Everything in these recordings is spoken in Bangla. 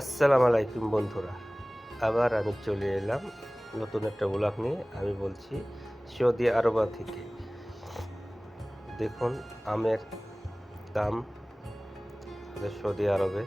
আসসালামু আলাইকুম বন্ধুরা, আবার আমি চলে এলাম নতুন একটা ব্লগ নিয়ে। আমি বলছি সৌদি আরবা থেকে। দেখুন, আমের দাম সৌদি আরবে।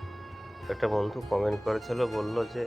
একটা বন্ধু কমেন্ট করেছিল, বলল যে,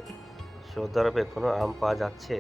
সৌদি আরবে এখনও আম পাওয়া যাচ্ছে?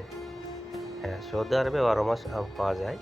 হ্যাঁ সৌদি আরবে বারো মাস আম পাওয়া যায়।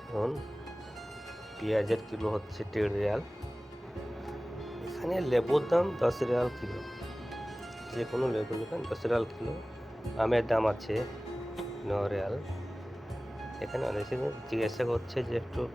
এখন পেঁয়াজের কিলো হচ্ছে দেড় রিয়াল। এখানে লেবুর দাম দশ রিয়াল কিলো। যে কোনো লেবু নেবেন দশ রিয়াল কিলো। আমের দাম আছে ন রিয়াল। এখানে অনেকে জিজ্ঞাসা করছে যে একটু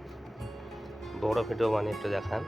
বড় ভিডিও বানিয়ে একটু দেখান।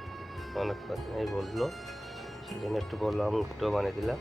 অনেক কথাই বলল। সেই জন্য একটু বললাম, ভিডিও বানিয়ে দিলাম।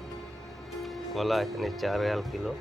কলা এখানে চার রিয়াল কিলো।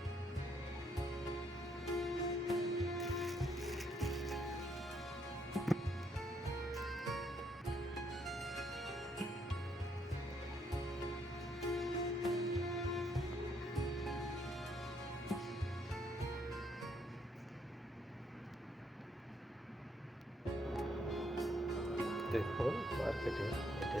দেখুন মার্কেটে এটা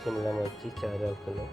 শিমলা মির্চি কিলো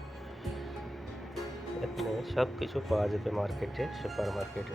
এখানে সব কিছু পাওয়া যাবে মার্কেটে সুপার মার্কেটে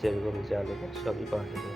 যেরকম যা নেবেন সবই পাওয়া যাবে।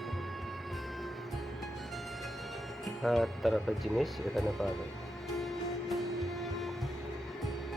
হার তরফের জিনিস এখানে পাওয়া যাবে।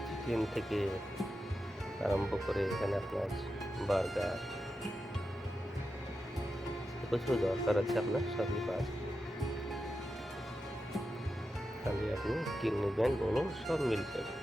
চিকেন থেকে আরম্ভ করে এখানে আপনার বার্গার কিছু দরকার আছে আপনার সবই পাওয়া যাবে। খালি আপনি কিডনি ব্যান্ড বলুন সব মিল যাবে